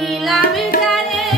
পাইলাম যারে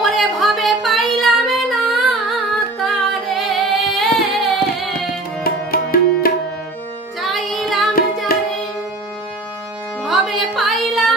ওরে ভাবে পাইলাম না তারে। চাইলাম যারে ভাবে পাইলাম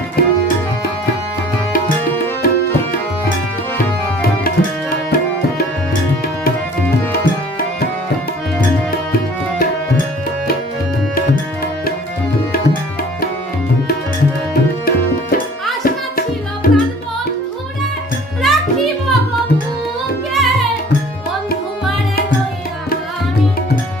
Thank you.